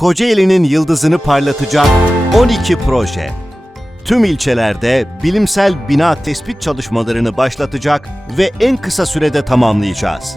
Kocaeli'nin yıldızını parlatacak 12 proje. Tüm ilçelerde bilimsel bina tespit çalışmalarını başlatacak ve en kısa sürede tamamlayacağız.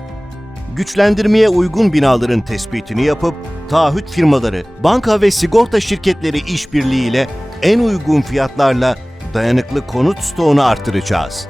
Güçlendirmeye uygun binaların tespitini yapıp taahhüt firmaları, banka ve sigorta şirketleri işbirliğiyle en uygun fiyatlarla dayanıklı konut stoğunu artıracağız.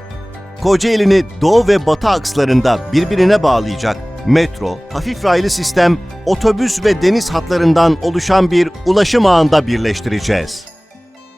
Kocaeli'ni doğu ve batı akslarında birbirine bağlayacak metro, hafif raylı sistem, otobüs ve deniz hatlarından oluşan bir ulaşım ağında birleştireceğiz.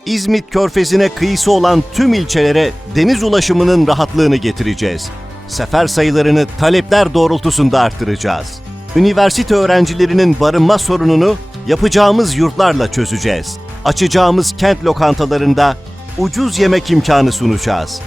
İzmit Körfezi'ne kıyısı olan tüm ilçelere deniz ulaşımının rahatlığını getireceğiz. Sefer sayılarını talepler doğrultusunda arttıracağız. Üniversite öğrencilerinin barınma sorununu yapacağımız yurtlarla çözeceğiz. Açacağımız kent lokantalarında ucuz yemek imkanı sunacağız.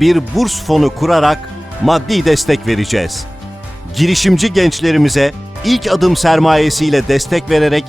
Bir burs fonu kurarak maddi destek vereceğiz. Girişimci gençlerimize ilk adım sermayesiyle destek vererek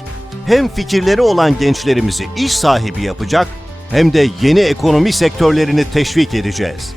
hem fikirleri olan gençlerimizi iş sahibi yapacak hem de yeni ekonomi sektörlerini teşvik edeceğiz.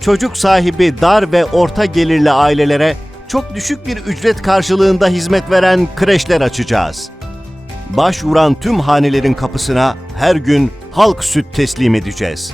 Çocuk sahibi dar ve orta gelirli ailelere çok düşük bir ücret karşılığında hizmet veren kreşler açacağız. Başvuran tüm hanelerin kapısına her gün halk süt teslim edeceğiz.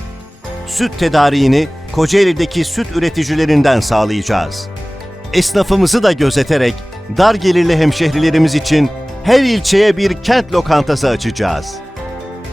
Süt tedariğini Kocaeli'deki süt üreticilerinden sağlayacağız esnafımızı da gözeterek dar gelirli hemşehrilerimiz için her ilçeye bir kent lokantası açacağız.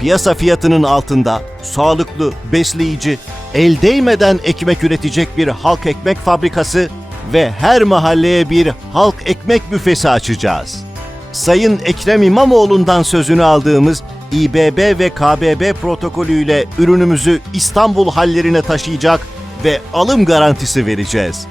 Piyasa fiyatının altında sağlıklı, besleyici, el değmeden ekmek üretecek bir halk ekmek fabrikası ve her mahalleye bir halk ekmek büfesi açacağız. Sayın Ekrem İmamoğlu'ndan sözünü aldığımız İBB ve KBB protokolüyle ürünümüzü İstanbul hallerine taşıyacak ve alım garantisi vereceğiz.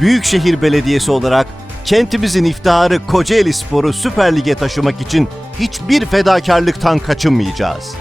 Büyükşehir Belediyesi olarak kentimizin iftiharı Kocaeli Spor'u Süper Lig'e taşımak için hiçbir fedakarlıktan kaçınmayacağız.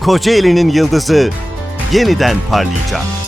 Kocaeli'nin yıldızı yeniden parlayacak.